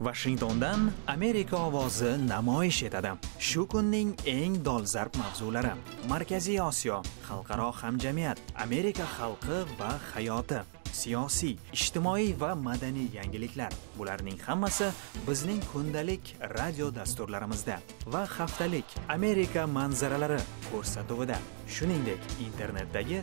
Washingtondan Amerika ovozi namoyish etadi. Shu kunning eng dolzarb mavzulari: Markaziy Osiyo, xalqaro hamjamiyat, Amerika xalqi va hayoti, siyosiy, ijtimoiy va madaniy yangiliklar. Bularning hammasi bizning kundalik radio dasturlarimizda va haftalik Amerika manzaralari ko'rsatuvida, shuningdek, internetdagi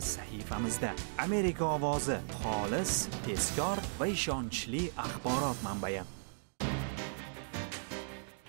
sahifamizda. Amerika ovozi xolis, tezkor va ishonchli axborot manbai.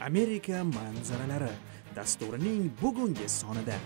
Amerika manzaralari dasturining bugungi sonida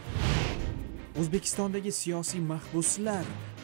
O'zbekistondagi siyosiy mahbuslar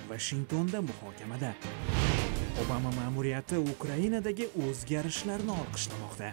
Vashingtonda muhokamada. Obama ma'muriyati Ukrainadagi o'zgarishlarni olqishlamoqda.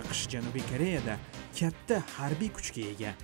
AQSh Janubiy Koreyada katta harbiy kuchga ega.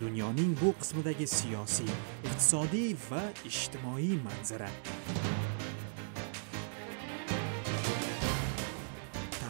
Dunyoning bu qismidagi siyosiy, iqtisodiy va ijtimoiy manzara.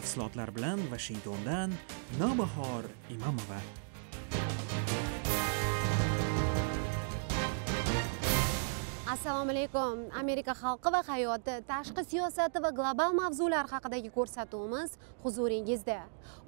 Tafsilotlar bilan Vashingtondan Nobahor Imomova. Assalomu alaykum. Amerika xalqi va hayoti tashqi siyosati va global mavzular haqidagi ko'rsatuvimiz huzuringizda.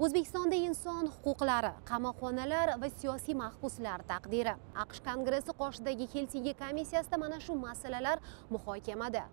O'zbekistonda inson huquqlari qamoqxonalar va siyosiy mahbuslar taqdiri. Aqsh kongressi qoshidagi helsinki komissiyasida mana shu masalalar muhokamada.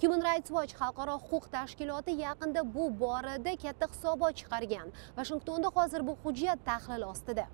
Human rights watch xalqaro huquq tashkiloti yaqinda bu borada katta hisobot chiqargan. Vashingtonda hozir bu hujjat tahlil ostida.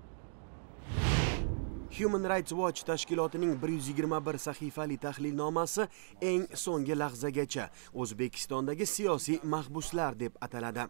Human Rights Watch tashkilotining 121 sahifali tahlilnomasi eng so'nggi lahzagacha O'zbekistondagi siyosiy mahbuslar deb ataladi.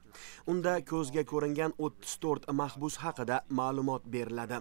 Unda ko'zga ko'ringan 34 mahbus haqida ma'lumot beriladi.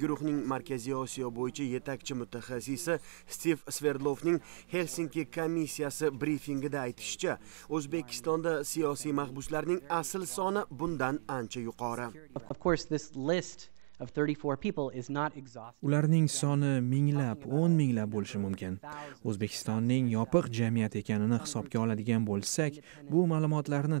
Guruhning Markaziy Osiyo bo'yicha yetakchi mutaxassisi Stiv Sverdlovning Helsinki komissiyasi brifingida aytishicha, O'zbekistonda siyosiy mahbuslarning asl soni bundan ancha yuqori. Of course, this list of 34 people is not exhaustive. Ularning soni minglab, 10 minglab bo'lishi mumkin. O'zbekistonning yopiq jamiyat ekanini hisobga oladigan bo'lsak, bu ma'lumotlarni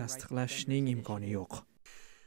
tasdiqlashning imkoni yo'q.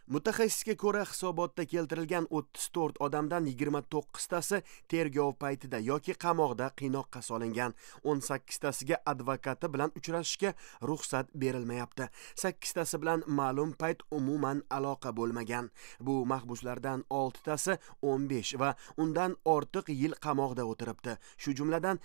Mutaxassisga ko'ra hisobotda keltirilgan 34 odamdan 29 tasi tergov paytida yoki qamoqda qiynoqqa solingan. 18 tasiga advokati bilan uchrashishga ruxsat berilmayapti. 8 tasi bilan ma'lum payt umuman aloqa bo'lmagan. Bu mahbuslardan 6 tasi 15 va undan ortiq yil qamoqda o'tiribdi. Shu jumladan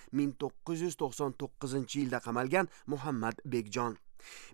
1999-yilda qamalgan Muhammad Bekjon.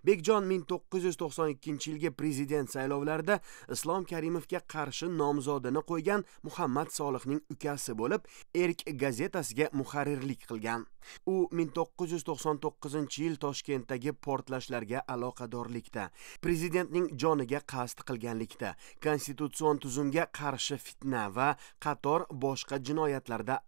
Bekjon 1992 yilgi prezident saylovlarida Islom Karimovga qarshi nomzodini qo'ygan Muhammad Solihning ukasi bo'lib, Erk gazetasiga muharrirlik qilgan. U 1999-yil Toshkentdagi portlashlarga aloqadorlikda, prezidentning joniga qasd qilganlikda, konstitutsion tuzumga qarshi fitna va qator boshqa jinoyatlarda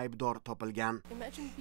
aybdor topilgan.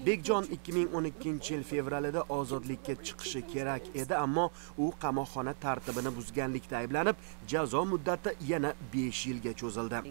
Bekjon 2012-yil fevralida ozodlikka chiqishi kerak edi, ammo u qamoqxona tartibini buzganlikda ayblanib, jazo muddati yana 5 yilga cho'zildi.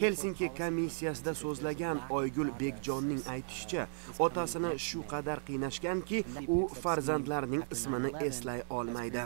Helsinki komissiyasida so'zlagan Oygul Bekjonning aytishicha, otasini shu qadar qiynashganki, u farzandlarining ismini eslay olmaydi.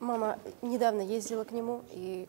Mama недавно ездила к нему и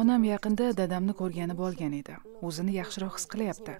onam yaqinda dadamni ko'rgani bo'lgan edi. O'zini yaxshiroq his qilyapti.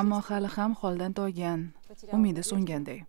Ammo hali ham holdan toygan umidi so'nganday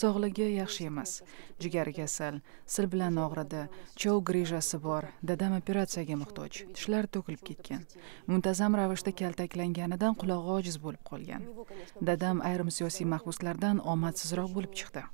sog'ligi yaxshi emas. Jigari kasal sil bilan og'ridi. Chov grijasi bor. Dadam operatsiyaga muhtoj. Tishlari to'kilib ketgan. Muntazam ravishda kaltaklanganidan qulog'i ojiz bo'lib qolgan. Dadam ayrim siyosiy mahbuslardan omadsizroq bo'lib chiqdi.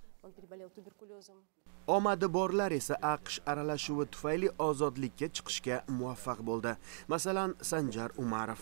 Omadi borlar esa AQSh aralashuvi tufayli ozodlikka chiqishga muvaffaq bo'ldi. Masalan, Sanjar Umarov.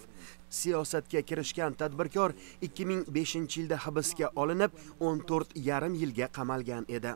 Siyosatga kirishgan tadbirkor 2005-yilda hibsga olinib 14 yarim yilga qamalgan edi.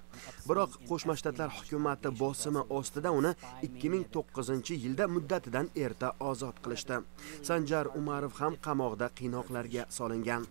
Biroq Qo'shma Shtatlar hukumati bosimi ostida uni 2009-yilda muddatidan erta ozod qilishdi. Sanjar Umarov ham qamoqda qiynoqlarga solingan.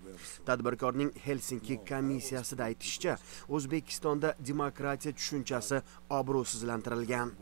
Tadbirkorning Helsinki komissiyasida aytishicha, O'zbekistonda demokratiya tushunchasi obro'sizlantirilgan.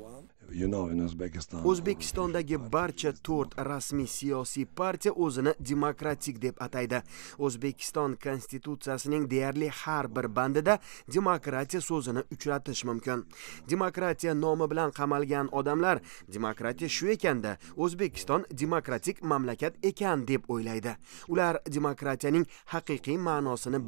You know, in Uzbekistan. O'zbekistondagi barcha 4 rasmiy siyosiy partiya o'zini demokratik deb ataydi. O'zbekiston konstitutsiyasining deyarli har bir bandida demokratiya so'zini uchratish mumkin. Demokratiya nomi bilan qamalgan odamlar demokratiya shu ekanda, O'zbekiston demokratik mamlakat ekan deb o'ylaydi. Ular demokratiyaning haqiqiy ma'nosini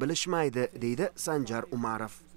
bilishmaydi, deydi Sanjar Umarov.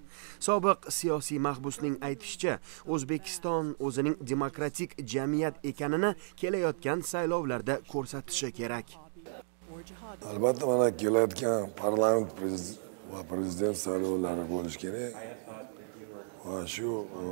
Sobiq siyosiy mahbusning aytishicha o'zbekiston o'zining demokratik jamiyat ekanini kelayotgan saylovlarda ko'rsatishi kerak. Albatta mana kelayotgan parlament va prezident saylovlari bo'lishi kerak. Va shu e,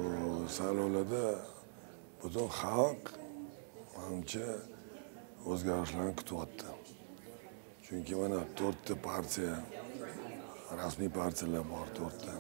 saylovlarda butun xalq manimcha o'zgarishlarni kutyapti. Chunki mana to'rtta partiya rasmiy partiyalar bor to'rtta.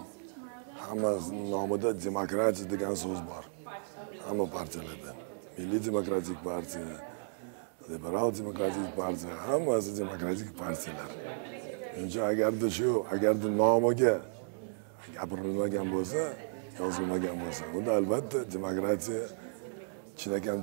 Hammasini nomida demokratiya degan so'z bor. Hamma partiyalarda. Milliy demokratik partiya liberal demokratik partiya hammasi demokratik partiyalar. Shuning uchun agarda shu agarda nomiga gapirilmagan bo'lsa yozilmagan bo'lsa unda albatta demokratiya chinakam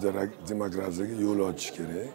demokratiyaga yo'l ochish kerak.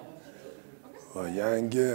Va yangi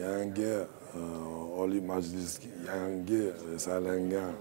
yangi e, oliy majlis yangi saylangan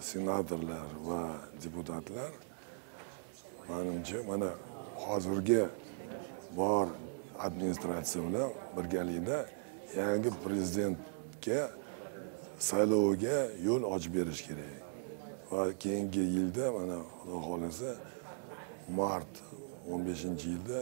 senatorlar va deputatlar manimcha mana hozirgi bor administratsiya bilan birgalikda yangi prezidentga sayloviga yo'l ochib berish kerak va keyingi yilda mana xudo xohlasa mart o'n beshinchi yilda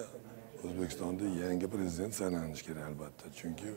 o'zbekistonda yangi prezident saylanishi kerak albatta chunki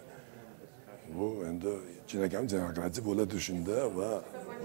bu endi chinakam demokratiya bo'ladi shunda va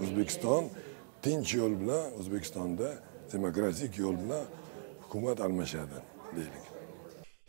o'zbekiston tinch yo'l bilan o'zbekistonda demokratik yo'l bilan hukumat almashadi deylik.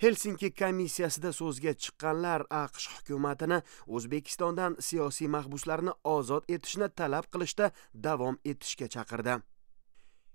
Helsinki komissiyasida so'zga chiqqanlar aqsh hukumatini o'zbekistondan siyosiy mahbuslarni ozod etishni talab qilishda davom etishga chaqirdi.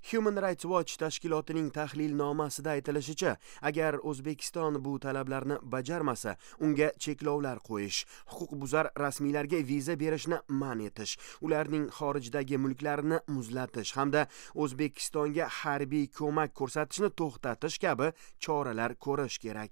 Human rights watch tashkilotining tahlilnomasida aytilishicha agar o'zbekiston bu talablarni bajarmasa unga cheklovlar qo'yish huquqbuzar rasmiylarga viza berishni man etish ularning xorijdagi mulklarini muzlatish hamda o'zbekistonga harbiy ko'mak ko'rsatishni to'xtatish kabi choralar ko'rish kerak.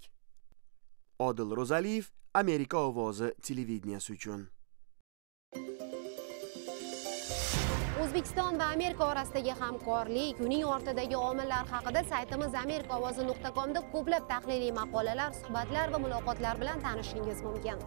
Odil ro'zaliyev amerika ovozi televideniyasi uchun. O'zbekiston va amerika orasidagi hamkorlik uning ortidagi omillar haqida saytimiz amerika ovozi nuqta komda ko'plab tahliliy maqolalar suhbatlar va muloqotlar bilan tanishishingiz mumkin.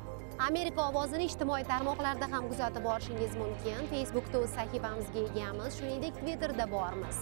Amerika ovozini ijtimoiy tarmoqlarda ham kuzatib borishingiz mumkin. Facebookda o'z sahifamizga egamiz shuningdek twitterda bormiz.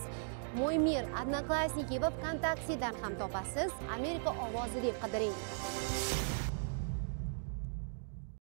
Mo'ymir odnoklassniki va vkontaktedan ham topasiz. Amerika ovozi deb qidiring.